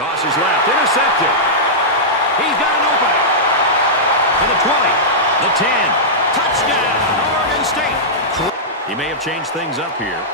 intercepted. He's got an opening. To the 20, the 10. Touchdown, Oregon State. He may have changed things up here.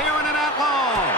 Aaron it out long.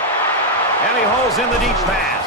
And he holds in the deep pass.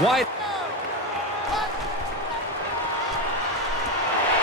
Wide.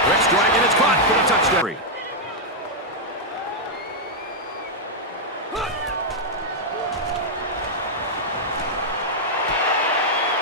Quick strike, and it's caught for the touchdown.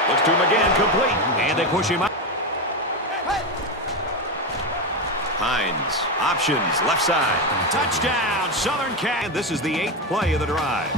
Looks to him again, complete. And they push him out. Hines, options, left side. Touchdown, Southern Cal. This is the eighth play of the drive.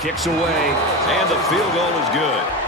Kicks away, and the field goal is good.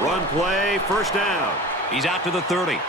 Run play, first down. He's out to the 30.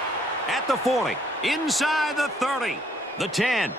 At the 40. Inside the 30. The 10.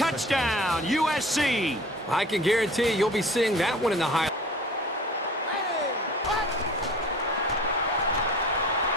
Touchdown, USC. I can guarantee you'll be seeing that one in the high.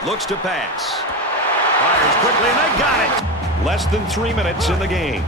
Looks to pass. Fires quickly, and they got it. Less than three minutes in the game.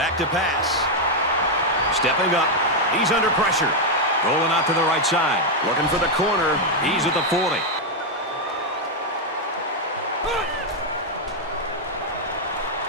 Back to pass. Stepping up. He's under pressure. Rolling out to the right side. Looking for the corner. He's at the 40.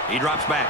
He drops back.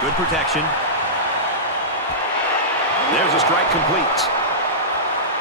Good protection. There's a strike complete.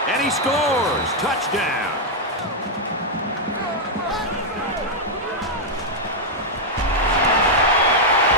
And he scores. Touchdown.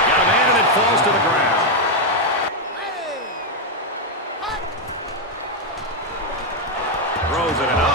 Got a man and it falls to the ground. Throws it oh,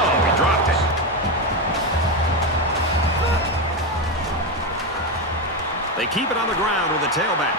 They keep it on the ground with a tailback.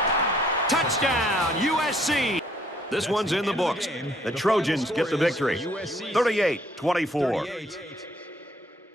Touchdown, USC. This one's in the books. The Trojans get the victory. 38-24.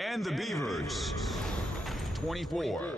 And the Beavers, 24.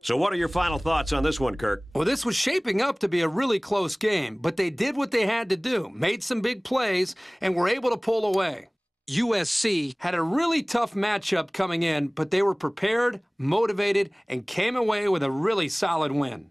So what are your final thoughts on this one, Kirk? Well, this was shaping up to be a really close game, but they did what they had to do, made some big plays, and were able to pull away. USC had a really tough matchup coming in, but they were prepared, motivated, and came away with a really solid win.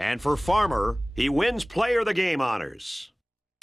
And for Farmer, he wins Player of the Game honors.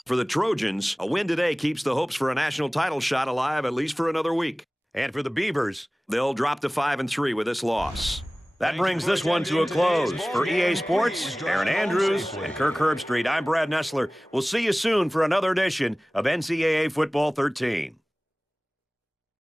For the Trojans, a win today keeps the hopes for a national title shot alive at least for another week. And for the Beavers, they'll drop to 5 and 3 with this loss. That brings this one to a close. For EA Sports, Erin Andrews, and Kirk Herbstreit, I'm Brad Nessler. We'll see you soon for another edition of NCAA Football 13.